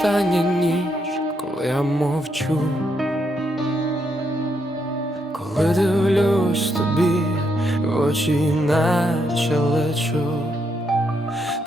остання ніч, коли я мовчу, коли дивлюсь тобі в очі, наче лечу.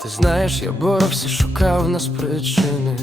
Ти знаєш, я боровся, шукав нас причини,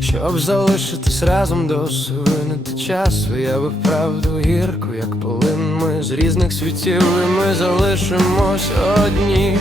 щоб залишитись разом до свинити час виявив правду гірку, як полин ми з різних світів, і ми залишимось одні.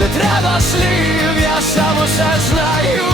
Не треба слів, я сам усе знаю.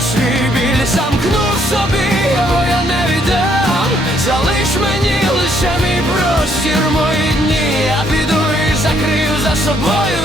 Свій біль замкнув собі, його я не віддам. Залиш мені лише мій простір, мої дні. Я піду і закрию за собою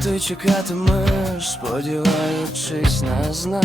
Ти чекатимеш, сподіваючись на знак.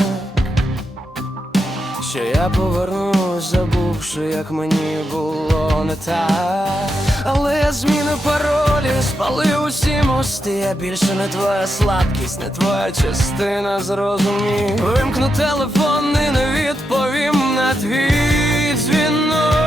Що я повернусь, забувши, як мені було не так. Але я змінив паролі, спалив усі мости. Я більше не твоя слабкість, не твоя частина, зрозумів. Вимкну телефон і не відповім на твій дзвінок.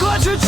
Хочу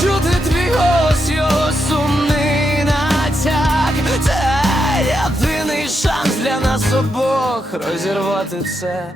розірвати це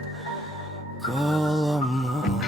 колому.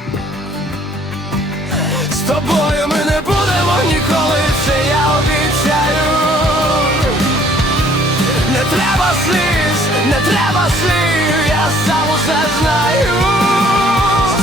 З тобою ми не будемо ніколи, це я обіцяю. Не треба сліз, не треба слів, я сам усе знаю.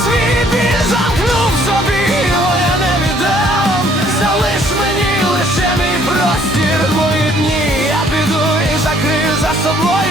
Свій біль замкнув собі, його я не віддам. Залиш мені лише мій простір, мої дні. Я піду і закрию за собою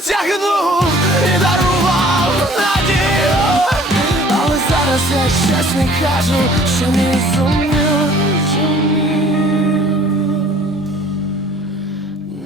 тягнув і дарував надію. Але зараз я чесно кажу, що не зумів,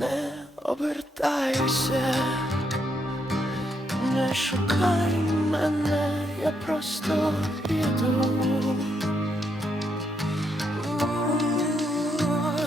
Не не шукай мене, я просто піду.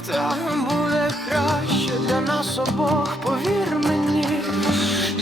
Там буде краще для нас обох, повір мені.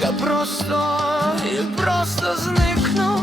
Я просто, я просто зникну.